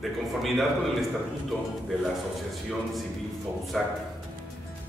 De conformidad con el estatuto de la Asociación Civil FOUSAC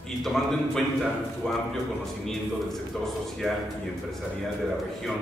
y tomando en cuenta tu amplio conocimiento del sector social y empresarial de la región,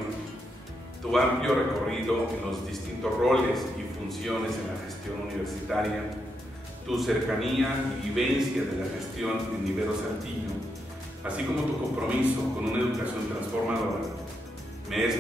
tu amplio recorrido en los distintos roles y funciones en la gestión universitaria, tu cercanía y vivencia de la gestión en Ibero Saltillo, así como tu compromiso con una educación transformadora,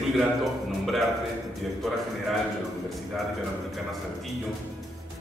muy grato nombrarte directora general de la Universidad Iberoamericana Saltillo,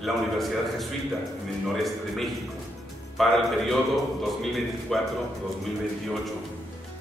la Universidad Jesuita en el noreste de México, para el periodo 2024-2028,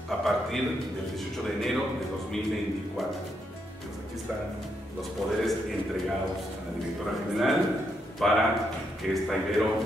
a partir del 18 de enero de 2024. Pues aquí están los poderes entregados a la directora general para que esta Ibero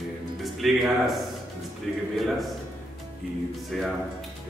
eh, despliegue alas, despliegue velas y sea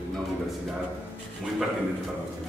una universidad muy pertinente para nuestros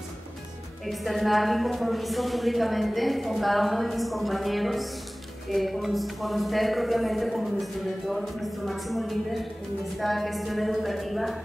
Externar mi compromiso públicamente con cada uno de mis compañeros, eh, con, con, usted propiamente como nuestro mentor, nuestro máximo líder en esta gestión educativa,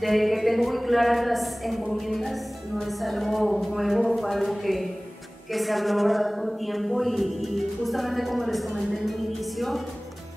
de que tengo muy claras las encomiendas, no es algo nuevo, fue algo que, que se habló con tiempo y, y justamente como les comenté en un inicio,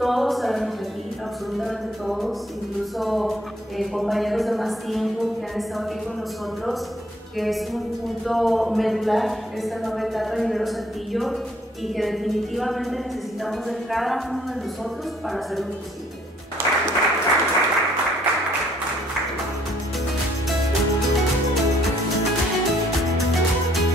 todos sabemos aquí, absolutamente todos, incluso eh, compañeros de más tiempo que han estado aquí con nosotros, que es un punto medular esta nueva etapa de Ibero Saltillo y que definitivamente necesitamos de cada uno de nosotros para hacerlo posible.